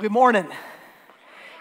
Well, good morning.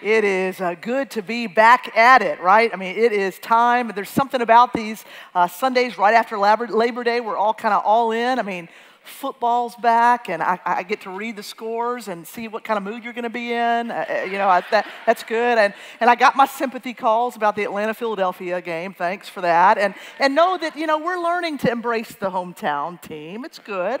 It is uh, good to be back at it, right? I mean, it is time. There's something about these uh, Sundays right after Labor Day. We're all kind of all in. I mean, football's back, and I, I, get to read the scores and see what kind of mood you're going to be in. Uh, uh, you know, I, that, that's good. And, and I got my sympathy calls about the Atlanta Philadelphia game. Thanks for that. And, and know that, you know, we're learning to embrace the hometown team. It's good,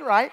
right?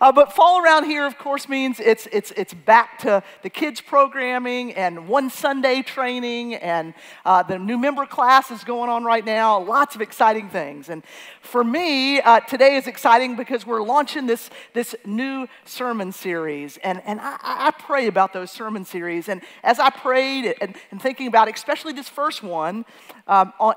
Uh, but fall around here, of course, means it's, it's, it's back to the kids' programming and one Sunday training, and uh, the new member class is going on right now. Lots of exciting things. And for me, uh, today is exciting because we're launching this, this new sermon series. And, and I, I pray about those sermon series. And as I prayed and, and thinking about, especially this first one, um,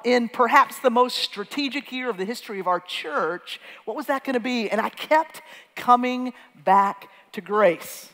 in perhaps the most strategic year of the history of our church, what was that going to be? And I kept coming back to grace.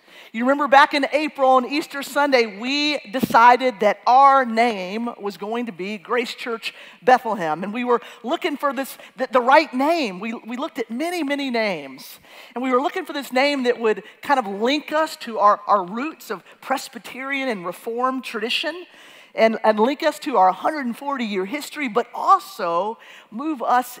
You remember back in April on Easter Sunday, we decided that our name was going to be Grace Church Bethlehem. And we were looking for this, the, the, right name. We, we looked at many, many names. And we were looking for this name that would kind of link us to our, our roots of Presbyterian and Reformed tradition and, and link us to our 140 year history, but also move us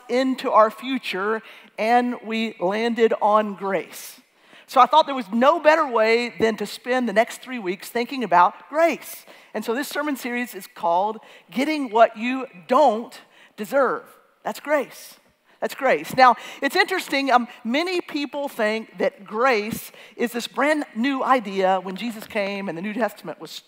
into our future. And we landed on grace. So I thought there was no better way than to spend the next three weeks thinking about grace. And so this sermon series is called Getting What You Don't Deserve. That's grace. That's grace. Now, it's interesting. Um, many people think that grace is this brand new idea when Jesus came and the New Testament was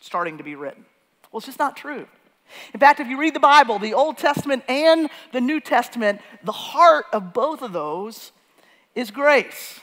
starting to be written. Well, it's just not true. In fact, if you read the Bible, the Old Testament and the New Testament, the heart of both of those is grace.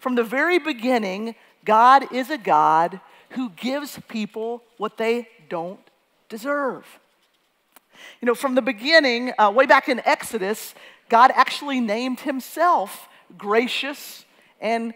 From the very beginning, God is a God who gives people what they don't deserve. You know, from the beginning, uh, way back in Exodus, God actually named himself gracious and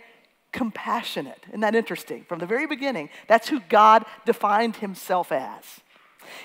compassionate. Isn't that interesting? From the very beginning, that's who God defined himself as.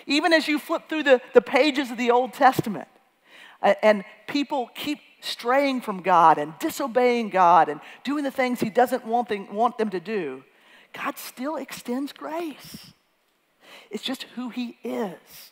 Even as you flip through the, the pages of the Old Testament, and people keep straying from God and disobeying God and doing the things He doesn't want them, want them to do, God still extends grace. It's just who He is.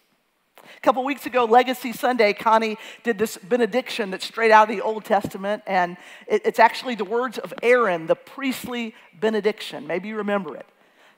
A couple weeks ago, Legacy Sunday, Connie did this benediction that's straight out of the Old Testament, and it's actually the words of Aaron, the priestly benediction. Maybe you remember it.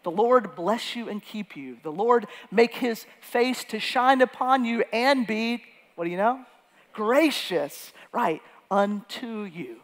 The Lord bless you and keep you. The Lord make his face to shine upon you and be, what do you know? Gracious, right, unto you.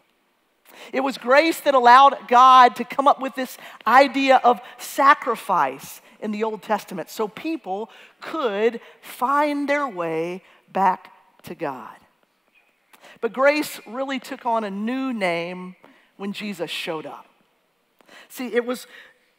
It was grace that allowed God to come up with this idea of sacrifice in the Old Testament so people could find their way back to God. But grace really took on a new name when Jesus showed up. See, it was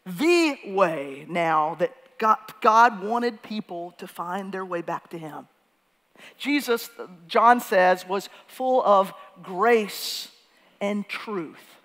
the way now that God, God wanted people to find their way back to Him. Jesus, John says, was full of grace and truth.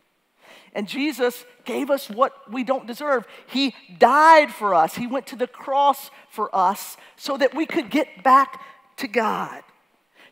And Jesus gave us what we don't deserve. He died for us, He went to the cross for us so that we could get back to God.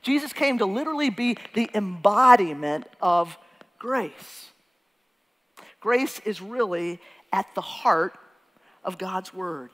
Jesus came to literally be the embodiment of grace. Grace is really at the heart of God's Word.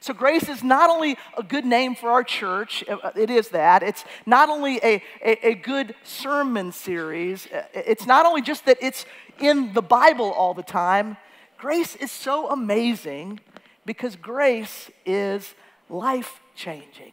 So, grace is not only a good name for our church, uh, it is that. It's not only a, a, a, good sermon series, uh, it's not only just that it's in the Bible all the time. Grace is so amazing because grace is life changing.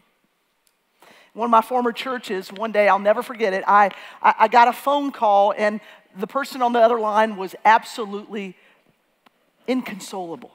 One of my former churches, one day, I'll never forget it, I, I, I got a phone call, and the person on the other line was absolutely inconsolable.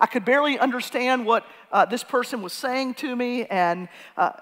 I could barely understand what uh, this person was saying to me, and uh,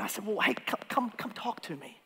I said, Well, hey, come, come, talk to me.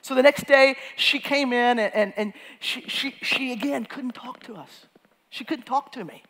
So the next day, she came in, and, and, and she, she, she again couldn't talk to us. She couldn't talk to me.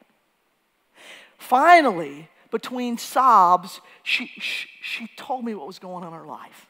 Finally, between sobs, she, she, she told me what was going on in her life.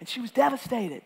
And she was devastated.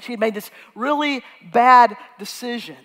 She had made this really bad decision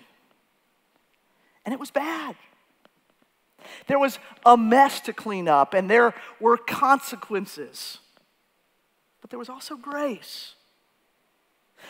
and it was bad. There was a mess to clean up, and there were consequences. But there was also grace.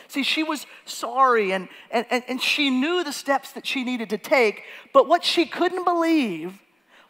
See, she was sorry and, and, and she knew the steps that she needed to take, but what she couldn't believe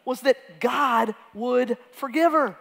was that God would forgive her.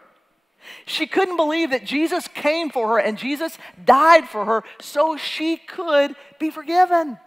She couldn't believe that Jesus came for her and Jesus died for her so she could be forgiven,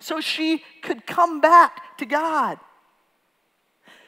so she could come back to God.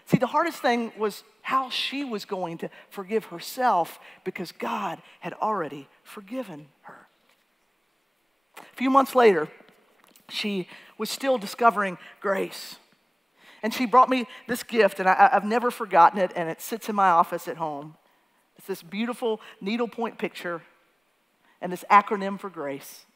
See, the hardest thing was how she was going to forgive herself because God had already forgiven her. A few months later, she was still discovering grace. And she brought me this gift, and I, have never forgotten it, and it sits in my office at home. It's this beautiful needlepoint picture and this acronym for grace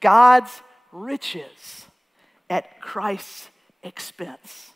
God's riches at Christ's expense.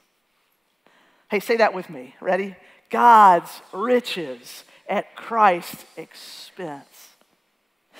Hey, say that with me. Ready? God's riches at Christ's expense.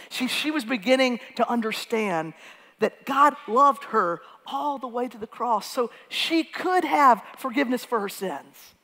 She, she was beginning to understand that God loved her all the way to the cross so she could have forgiveness for her sins.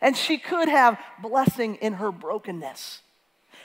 And she could have blessing in her brokenness.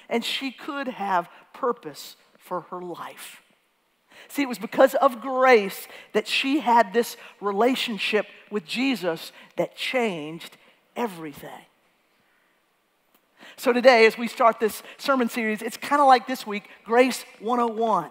And she could have purpose for her life. See, it was because of grace that she had this relationship with Jesus that changed everything. So, today, as we start this sermon series, it's kind of like this week Grace 101.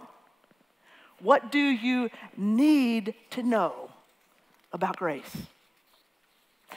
What do you need to know about grace?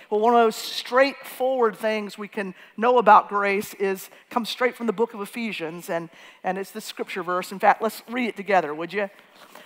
Well, one of those straightforward things we can know about grace is comes straight from the book of Ephesians, and, and it's the scripture verse. In fact, let's read it together, would you?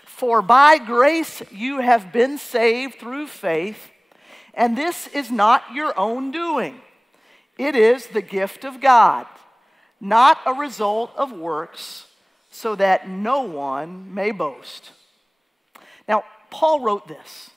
For by grace you have been saved through faith, and this is not your own doing. It is the gift of God, not a result of works, so that no one may boast. Now, Paul wrote this.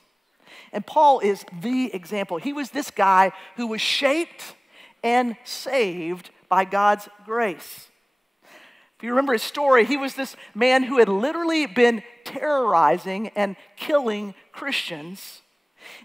And Paul is the example. He was this guy who was shaped and saved by God's grace. If you remember his story, he was this man who had literally been terrorizing and killing Christians.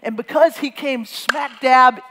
And because he came smack dab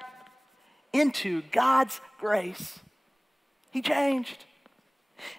into God's grace, he changed.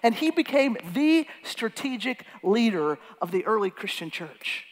And he became the strategic leader of the early Christian church.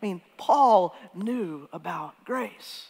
I mean, Paul knew about grace.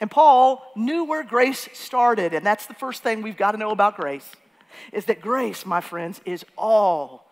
And Paul knew where grace started, and that's the first thing we've got to know about grace is that grace, my friends, is all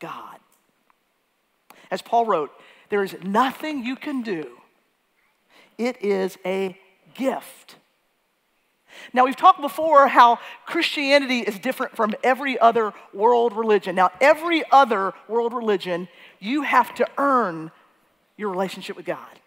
God. As Paul wrote, there is nothing you can do. It is a gift. Now, we've talked before how Christianity is different from every other world religion. Now, every other world religion, you have to earn your relationship with God.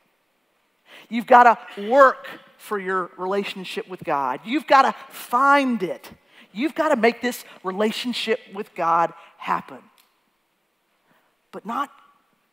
You've got to work for your relationship with God. You've got to find it. You've got to make this relationship with God happen. But not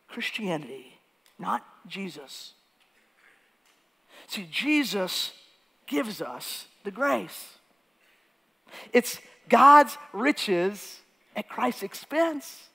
Christianity, not Jesus. See, Jesus gives us the grace. It's God's riches at Christ's expense.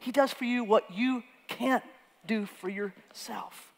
He does for you what you can't do for yourself.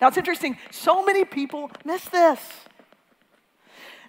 Now, it's interesting, so many people miss this.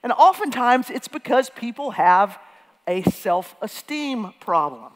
And oftentimes, it's because people have a self esteem problem.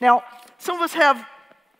Now, some of us have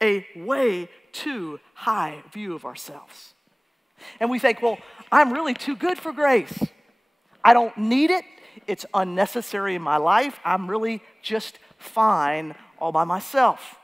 a way too high view of ourselves. And we think, well, I'm really too good for grace. I don't need it. It's unnecessary in my life. I'm really just fine all by myself.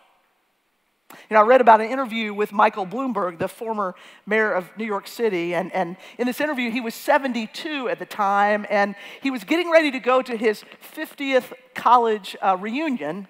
You know, I read about an interview with Michael Bloomberg, the former mayor of New York City. And, and in this interview, he was 72 at the time, and he was getting ready to go to his 50th college uh, reunion.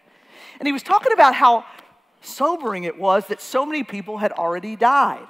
And he was talking about how sobering it was that so many people had already died.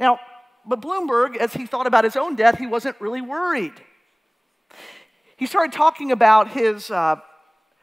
Now, but Bloomberg, as he thought about his own death, he wasn't really worried. He started talking about his uh,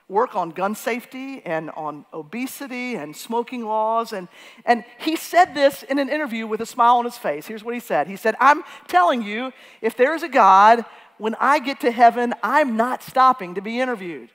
work on gun safety and on obesity and smoking laws. And, and he said this in an interview with a smile on his face. Here's what he said He said, I'm telling you, if there's a God, when I get to heaven, I'm not stopping to be interviewed.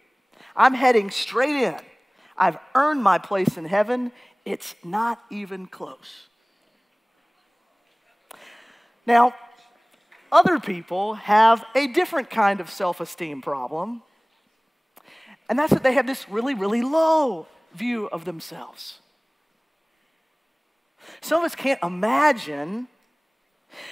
I'm heading straight in. I've earned my place in heaven. It's not even close. Now, other people have a different kind of self esteem problem And that's that they have this really, really low view of themselves. Some of us can't imagine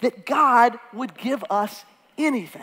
that God would give us anything.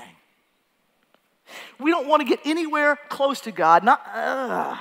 We don't want to get anywhere close to God, not uh,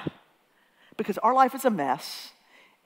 because our life is a mess,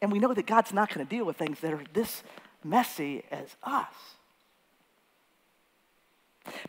and we know that God's not going to deal with things that are this messy as us.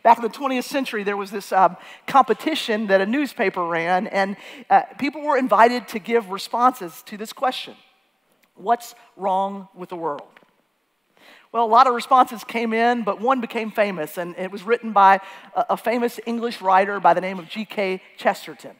Back in the 20th century, there was this um, competition that a newspaper ran, and uh, people were invited to give responses to this question What's wrong with the world? Well, a lot of responses came in, but one became famous, and it was written by a, a famous English writer by the name of G.K. Chesterton.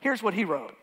Here's what he wrote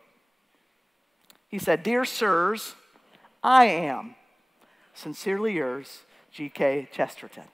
He said, Dear sirs, I am sincerely yours, G.K. Chesterton.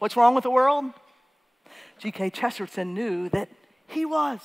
What's wrong with the world? G.K. Chesterton knew that he was.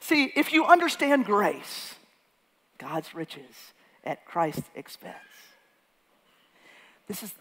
See, if you understand grace, God's riches at Christ's expense, this is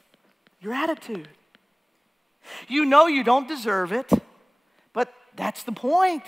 your attitude. You know you don't deserve it, but that's the point.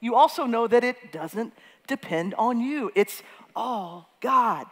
You also know that it doesn't depend on you, it's all God.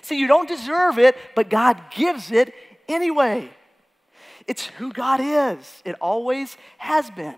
See, you don't deserve it, but God gives it anyway. It's who God is, it always has been.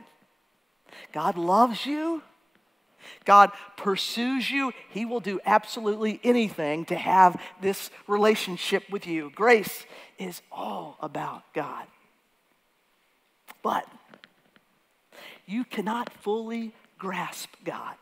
God loves you. God pursues you. He will do absolutely anything to have this relationship with you. Grace is all about God. But you cannot fully grasp God.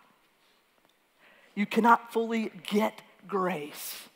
You cannot fully get grace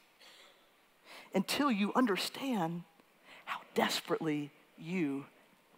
until you understand how desperately you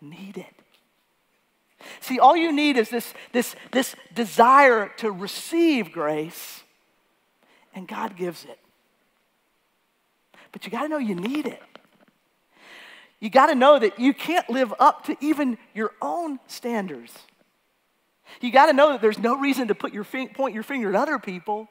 need it. See, all you need is this, this, this desire to receive grace, and God gives it. But you got to know you need it. You got to know that you can't live up to even your own standards. You got to know that there's no reason to put your point your finger at other people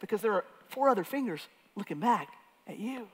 because there are four other fingers looking back at you.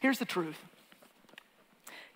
Here's the truth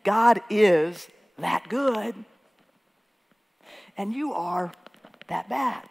God is that good, and you are that bad.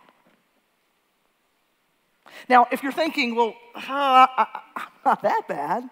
Now, if you're thinking, well, uh, I'm not that bad,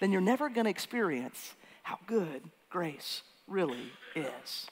then you're never going to experience how good grace really is.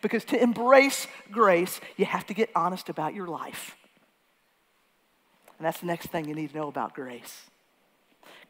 Because to embrace grace, you have to get honest about your life. And that's the next thing you need to know about grace.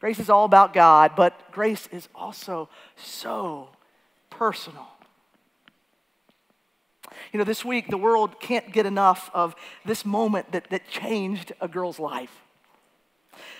Grace is all about God, but grace is also so personal. You know, this week, the world can't get enough of this moment that, that changed a girl's life.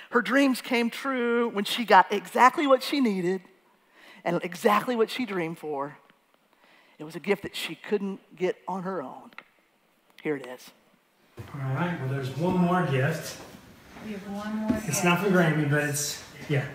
Her dreams came true when she got exactly what she needed and exactly what she dreamed for. It was a gift that she couldn't get on her own. Here it is. All right, well, there's one more gift. We have one more. It's not for Grammy, but it's, yeah,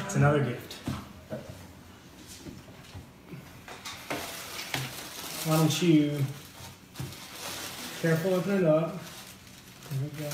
it's another gift. Why don't you careful open it up? There we go.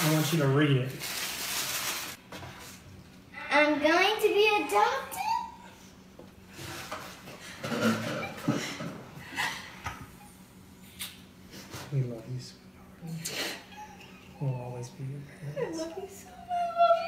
I want you to read it. I'm going to be a We love you, sweetheart. We'll always be your I parents. love you so much. I love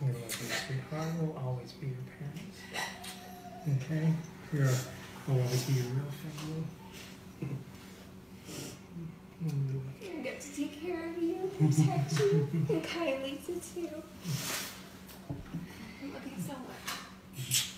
We love you, sweetheart. We'll always be your parents. Okay? You're, we'll always be your real family. Mm. you. I get to take care of you, protect you, and and Lisa too. I love you so much.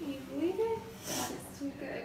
You it? God is good.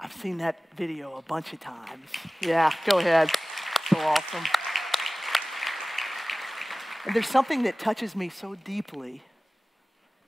I've seen that video a bunch of times. Yeah, go ahead. So awesome. And there's something that touches me so deeply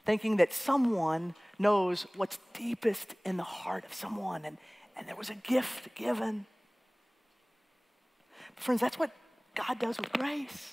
thinking that someone knows what's deepest in the heart of someone, and, and there was a gift given. Friends, that's what God does with grace.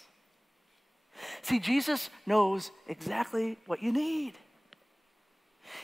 See, Jesus knows exactly what you need.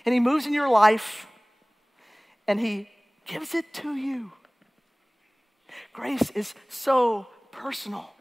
And He moves in your life and He gives it to you. Grace is so personal.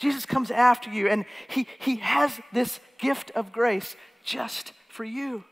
Jesus comes after you and he, he has this gift of grace just for you.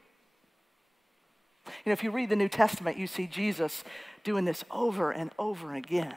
You know, if you read the New Testament, you see Jesus doing this over and over again.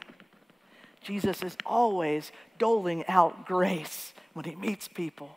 Jesus is always doling out grace when he meets people.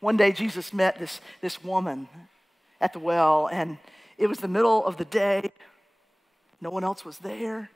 One day, Jesus met this, this woman at the well, and it was the middle of the day. No one else was there.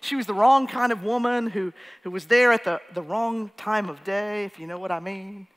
She was the wrong kind of woman who, who was there at the, the wrong time of day, if you know what I mean.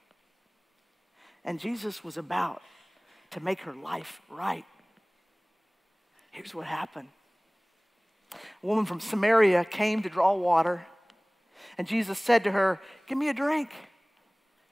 And Jesus was about to make her life right. Here's what happened a woman from Samaria came to draw water, and Jesus said to her, Give me a drink.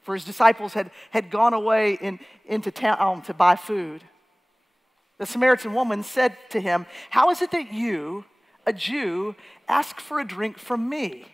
For his disciples had, had gone away in, into town um, to buy food. The Samaritan woman said to him, How is it that you, a Jew, ask for a drink from me,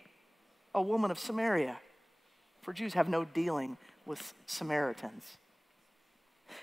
a woman of Samaria. For Jews have no dealing with Samaritans.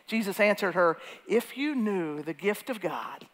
Jesus answered her, If you knew the gift of God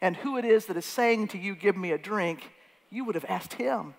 and who it is that is saying to you, Give me a drink, you would have asked him,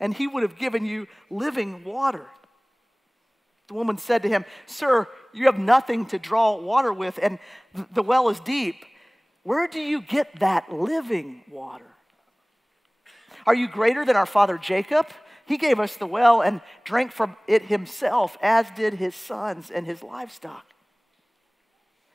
and he would have given you living water. The woman said to him, Sir, you have nothing to draw water with, and the well is deep. Where do you get that living water? Are you greater than our father Jacob? He gave us the well and drank from it himself, as did his sons and his livestock.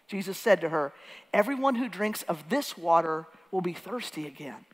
Jesus said to her, Everyone who drinks of this water will be thirsty again.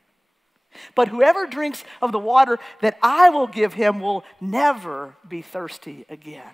But whoever drinks of the water that I will give him will never be thirsty again.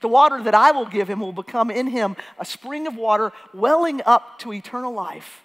The water that I will give him will become in him a spring of water welling up to eternal life.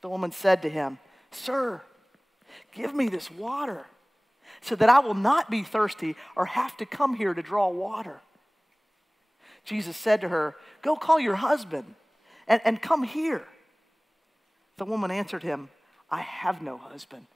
The woman said to him, Sir, give me this water so that I will not be thirsty or have to come here to draw water. Jesus said to her, Go call your husband and, and come here. The woman answered him, I have no husband.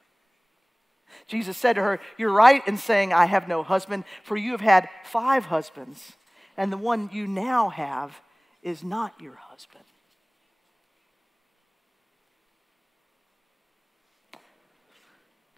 Jesus said to her, You're right in saying, I have no husband, for you have had five husbands, and the one you now have is not your husband.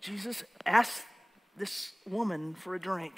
Jesus asked this woman for a drink,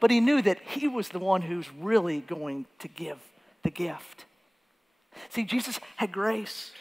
but he knew that he was the one who's really going to give the gift. See, Jesus had grace.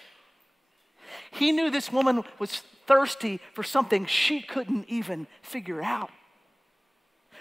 He knew this woman was thirsty for something she couldn't even figure out.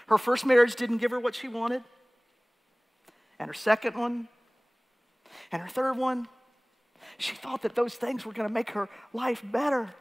Her first marriage didn't give her what she wanted, and her second one, and her third one. She thought that those things were going to make her life better.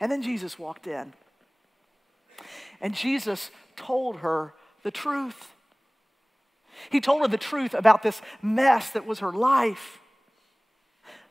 And then Jesus walked in. And Jesus told her the truth. He told her the truth about this mess that was her life.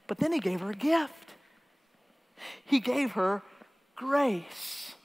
But then he gave her a gift. He gave her grace.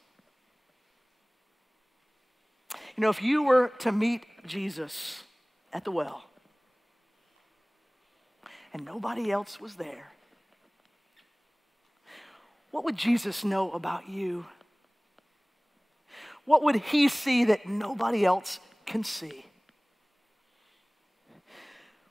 You know, if you were to meet Jesus at the well and nobody else was there, what would Jesus know about you? What would he see that nobody else can see?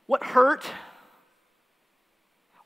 What hurt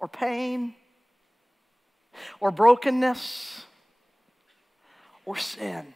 or pain or brokenness or sin?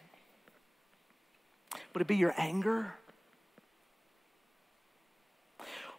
Would it be your anger?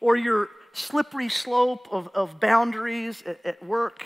Or your slippery slope of, of boundaries at, at work?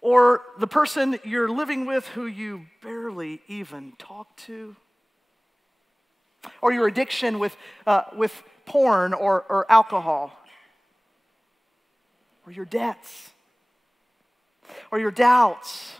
Or the person you're living with who you barely even talk to? Or your addiction with, uh, with porn or, or alcohol? Or your debts, or your doubts,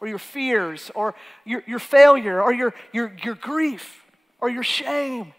or your fears, or your, your failure, or your, your, your grief, or your shame,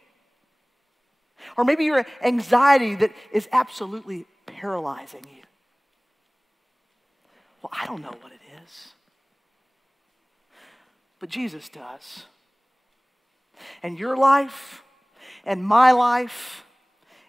or maybe your anxiety that is absolutely paralyzing you. Well, I don't know what it is. but Jesus does. And your life and my life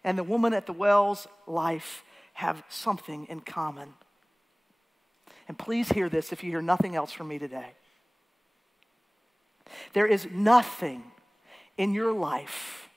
and the woman at the well's life have something in common. And please hear this if you hear nothing else from me today. There is nothing in your life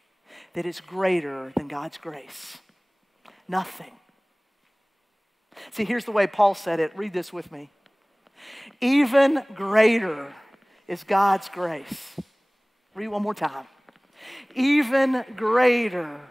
that is greater than God's grace. Nothing. See, here's the way Paul said it. Read this with me. Even greater is God's grace. Read one more time. Even greater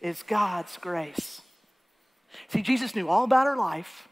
is God's grace. See, Jesus knew all about her life.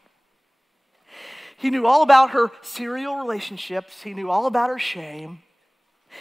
He knew all about her serial relationships. He knew all about her shame.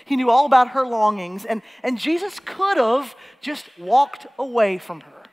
He knew all about her longings. And, and Jesus could have just walked away from her.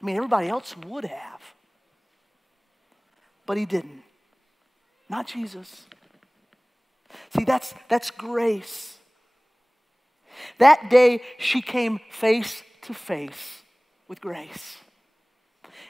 I mean, everybody else would have. But he didn't. Not Jesus. See, that's, that's grace. That day, she came face to face with grace.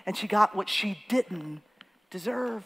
And she got what she didn't deserve.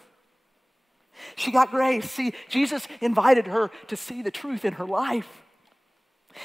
She got grace. See, Jesus invited her to see the truth in her life.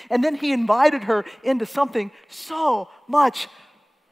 And then he invited her into something so much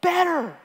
better.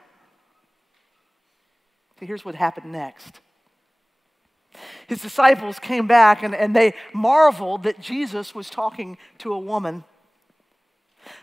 See, here's what happened next. His disciples came back and, and they marveled that Jesus was talking to a woman.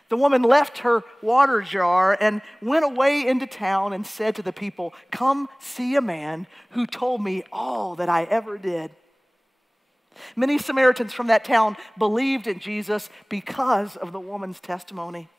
The woman left her water jar and went away into town and said to the people, Come see a man who told me all that I ever did. Many Samaritans from that town believed in Jesus because of the woman's testimony.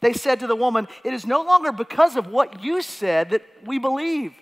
They said to the woman, It is no longer because of what you said that we believe,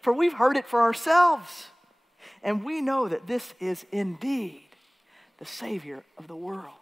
for we've heard it for ourselves. And we know that this is indeed the Savior of the world.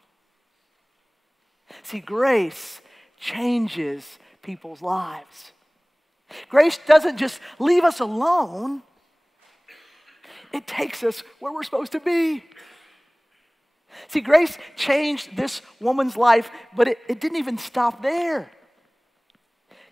See, grace changes people's lives. Grace doesn't just leave us alone, it takes us where we're supposed to be. See, grace changed this woman's life, but it, it didn't even stop there.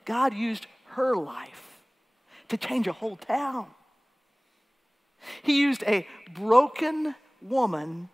God used her life to change a whole town. He used a broken woman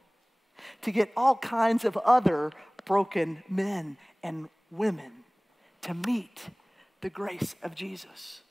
to get all kinds of other broken men and women to meet the grace of Jesus.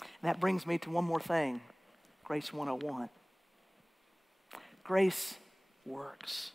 And that brings me to one more thing Grace 101. Grace works.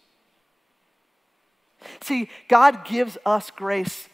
See, God gives us grace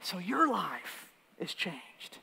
so your life is changed.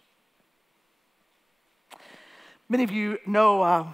Many of you know uh,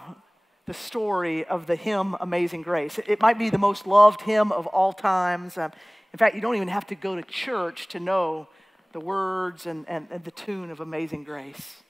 the story of the hymn Amazing Grace. It might be the most loved hymn of all times. Um, in fact, you don't even have to go to church to know the words and, and, and, the tune of Amazing Grace.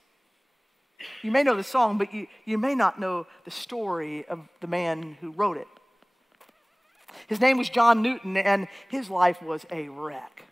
You may know the song, but you, you may not know the story of the man who wrote it. His name was John Newton, and his life was a wreck.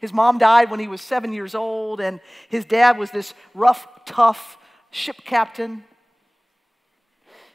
His mom died when he was seven years old, and his dad was this rough, tough ship captain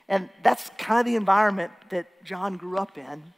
and that's kind of the environment that John grew up in.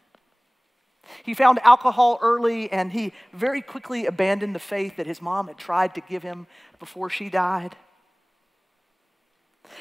He found alcohol early and he very quickly abandoned the faith that his mom had tried to give him before she died.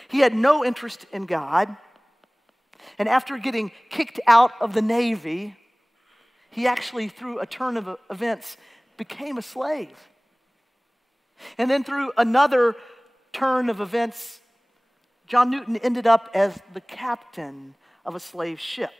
He had no interest in God. And after getting kicked out of the Navy, he actually, through a turn of events, became a slave. And then through another turn of events, John Newton ended up as the captain of a slave ship.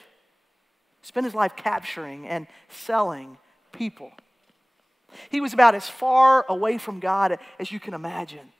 Spent his life capturing and selling people. He was about as far away from God as you can imagine.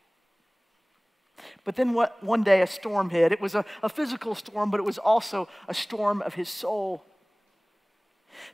But then what, one day a storm hit. It was a, a physical storm, but it was also a storm of his soul.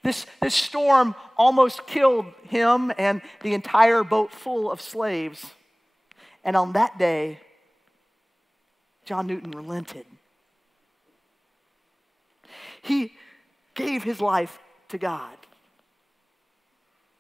This, this storm almost killed him and the entire boat full of slaves. And on that day, John Newton relented. He gave his life to God.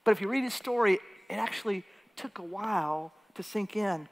But if you read his story, it actually took a while to sink in.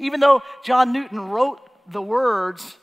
Even though John Newton wrote the words,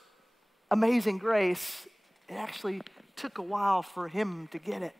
Amazing Grace, it actually took a while for him to get it.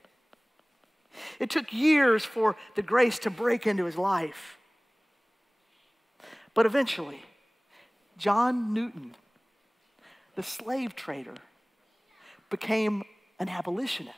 It took years for the grace to break into his life. But eventually, John Newton the slave trader, became an abolitionist.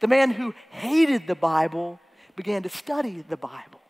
The man who hated the Bible began to study the Bible.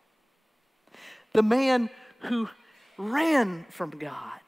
The man who ran from God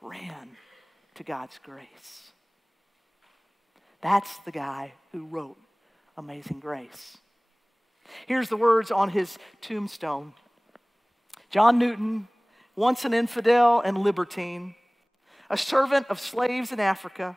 ran to God's grace. That's the guy who wrote Amazing Grace. Here's the words on his tombstone John Newton, once an infidel and libertine, a servant of slaves in Africa,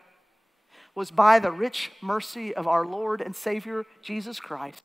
was by the rich mercy of our Lord and Savior Jesus Christ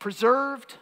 preserved,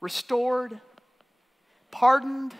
restored, pardoned,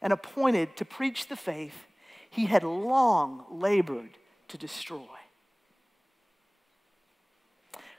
and appointed to preach the faith he had long labored to destroy.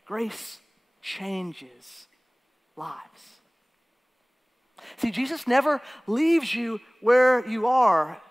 Grace changes lives. See, Jesus never leaves you where you are,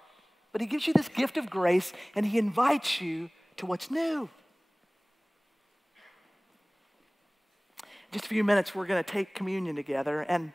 but he gives you this gift of grace and he invites you to what's new. just a few minutes, we're going to take communion together. And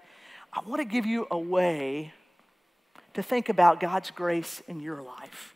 I want to give you a way to think about God's grace in your life.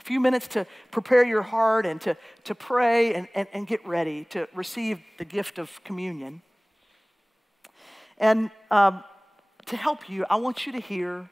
A few minutes to prepare your heart and to, to pray and, and, and get ready to receive the gift of communion. And um, to help you, I want you to hear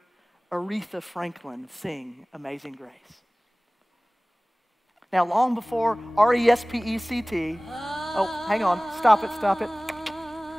Aretha Franklin sing Amazing Grace. Now, long before R E S P E C T, oh, hang on, stop it, stop it.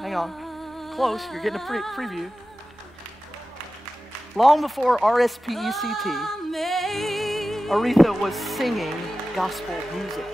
Hang on. Close, you're getting a pre- preview. Long before R S P E C T, Aretha was singing gospel music.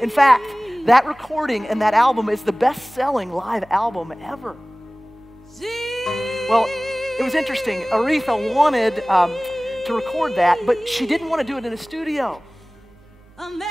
In fact, that recording and that album is the best selling live album ever. Well, it was interesting. Aretha wanted um, to record that, but she didn't want to do it in a studio.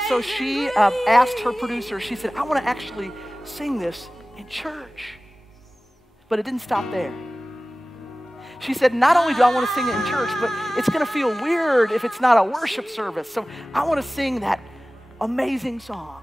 So she uh, asked her producer, she said, I want to actually sing this in church. But it didn't stop there. She said, Not only do I want to sing it in church, but it's going to feel weird if it's not a worship service. So I want to sing that amazing song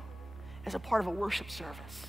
as a part of a worship service.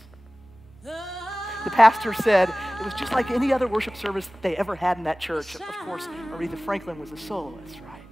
The pastor said it was just like any other worship service they ever had in that church. Of course, Aretha Franklin was a soloist, right?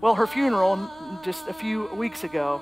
Well, her funeral, just a few weeks ago,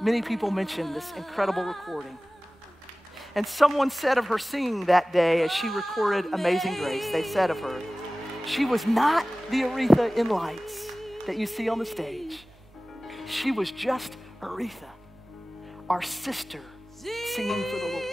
many people mentioned this incredible recording. And someone said of her singing that day as she recorded Amazing Grace, they said of her, she was not the Aretha in lights that you see on the stage. She was just Aretha, our sister singing for the Lord.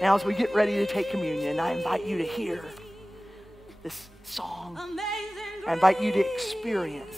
Now, as we get ready to take communion, I invite you to hear this song. I invite you to experience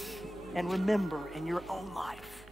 and remember in your own life.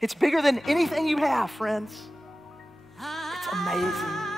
It's bigger than anything you have, friends. It's amazing.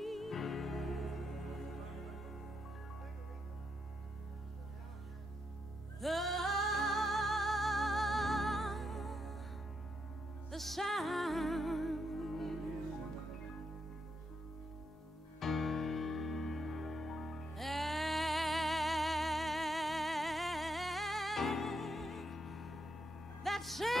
patrzę